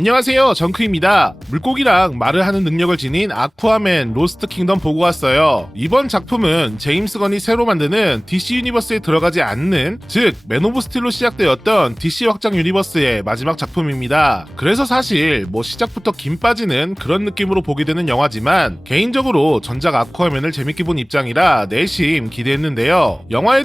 안녕하세요. 정크입니다. 물고기랑 말을 하는 능력을 지닌 아쿠아맨 로스트 킹덤 보고 왔어요. 이번 작품은 제임스 건이 새로 만드는 DC 유니버스에 들어가지 않는 즉 맨 오브 스틸로 시작되었던 DC 확장 유니버스의 마지막 작품입니다. 그래서 사실 뭐 시작부터 김 빠지는 그런 느낌으로 보게 되는 영화지만 개인적으로 전작 아쿠아맨을 재밌게 본 입장이라 내심 기대했는데요. 영화에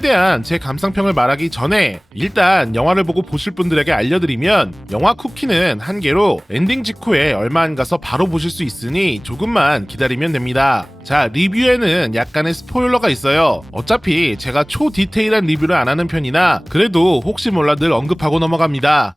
대한 제 감상평을 말하기 전에 일단 영화를 보고 보실 분들에게 알려드리면 영화 쿠키는 한 개로 엔딩 직후에 얼마 안 가서 바로 보실 수 있으니 조금만 기다리면 됩니다. 자, 리뷰에는 약간의 스포일러가 있어요. 어차피 제가 초 디테일한 리뷰를 안 하는 편이나 그래도 혹시 몰라 늘 언급하고 넘어갑니다.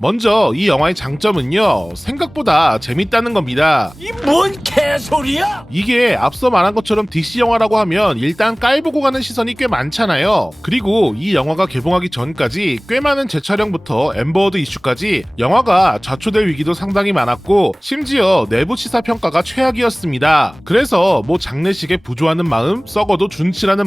먼저 이 영화의 장점은요 생각보다 재밌다는 겁니다 이 뭔 개소리야? 이게 앞서 말한 것처럼 DC 영화라고 하면 일단 깔보고 가는 시선이 꽤 많잖아요. 그리고 이 영화가 개봉하기 전까지 꽤 많은 재촬영부터 엠버워드 이슈까지 영화가 좌초될 위기도 상당히 많았고 심지어 내부 시사 평가가 최악이었습니다. 그래서 뭐 장례식에 부조하는 마음, 썩어도 준치라는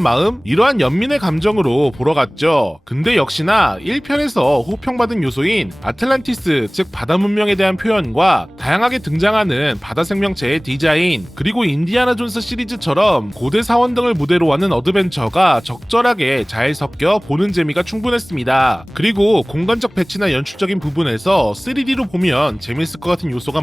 마음 이러한 연민의 감정으로 보러 갔죠. 근데 역시나 1편에서 호평받은 요소인 아 틀란티스 즉 바다 문명에 대한 표현과 다양하게 등장하는 바다 생명체의 디자인 그리고 인디아나 존스 시리즈처럼 고대 사원 등을 무대로 하는 어드벤처가 적절하게 잘 섞여 보는 재미가 충분했습니다. 그리고 공간적 배치나 연출적인 부분에서 3D로 보면 재밌을 것 같은 요소가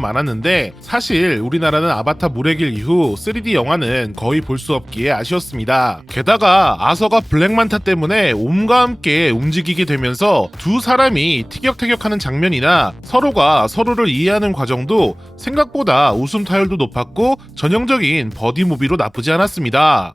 많았는데 사실 우리나라는 아바타 물의 길 이후 3D 영화는 거의 볼 수 없기에 아쉬웠습니다. 게다가 아서가 블랙만타 때문에 옴과 함께 움직이게 되면서 두 사람이 티격태격하는 장면 이나 서로가 서로를 이해하는 과정도 생각보다 웃음 타율도 높았고 전형적인 버디 무비로 나쁘지 않았습니다.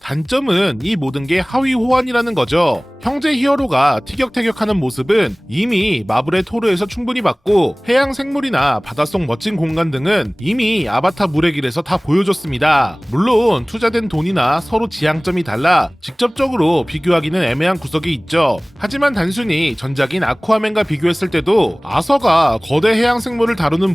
단점은 이 모든 게 하위 호환이라는 거죠. 형제 히어로가 티격태격하는 모습은 이미 마블의 토르에서 충분히 봤고 해양 생물이나 바닷속 멋진 공간 등은 이미 아바타 물의 길에서 다 보여줬습니다. 물론 투자된 돈이나 서로 지향점이 달라 직접적으로 비교하기는 애매한 구석이 있죠. 하지만 단순히 전작인 아쿠아맨과 비교했을 때도 아서가 거대 해양 생물을 다루는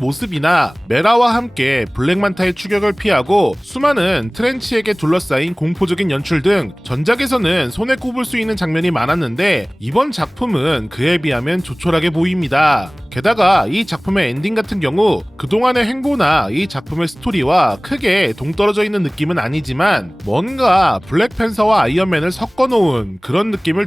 모습이나 메라와 함께 블랙만타의 추격을 피하고 수많은 트렌치에게 둘러싸인 공포적인 연출 등 전작에서는 손에 꼽을 수 있는 장면이 많 았는데 이번 작품은 그에 비하면 조촐하게 보입니다. 게다가 이 작품의 엔딩 같은 경우 그동안의 행보나 이 작품의 스토리와 크게 동떨어져 있는 느낌은 아니지만 뭔가 블랙팬서와 아이언맨을 섞어놓은 그런 느낌을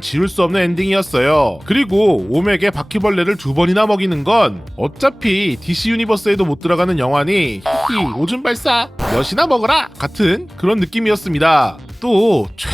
지울 수 없는 엔딩이었어요. 그리고 오맥에 바퀴벌레를 두 번이나 먹이는 건 어차피 DC 유니버스에도 못 들어가는 영화니 히히 오줌 발사 몇이나 먹어라 같은 그런 느낌이었습니다. 또 최,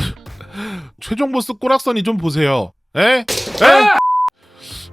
최종 보스 꼬락선이 좀 보세요. 에? 에?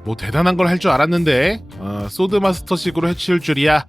뭐 대단한 걸 할 줄 알았는데 어, 소드 마스터식으로 해치울 줄이야.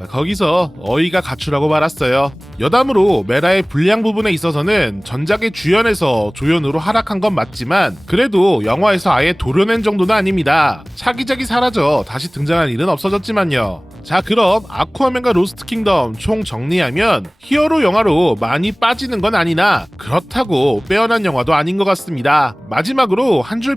아, 거기서 어이가 가출하고 말았어요. 여담으로 메라의 불량 부분에 있어서는 전작의 주연에서 조연으로 하락한 건 맞지만 그래도 영화에서 아예 도려낸 정도는 아닙니다. 차기작이 사라져 다시 등장한 일은 없어졌지만요. 자 그럼 아쿠아맨과 로스트 킹덤 총 정리하면 히어로 영화로 많이 빠지는 건 아니나 그렇다고 빼어난 영화도 아닌 것 같습니다. 마지막으로 한 줄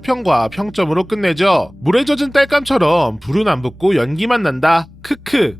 평과 평점으로 끝내죠. 물에 젖은 딸감처럼 불은 안 붙고 연기만 난다. 크크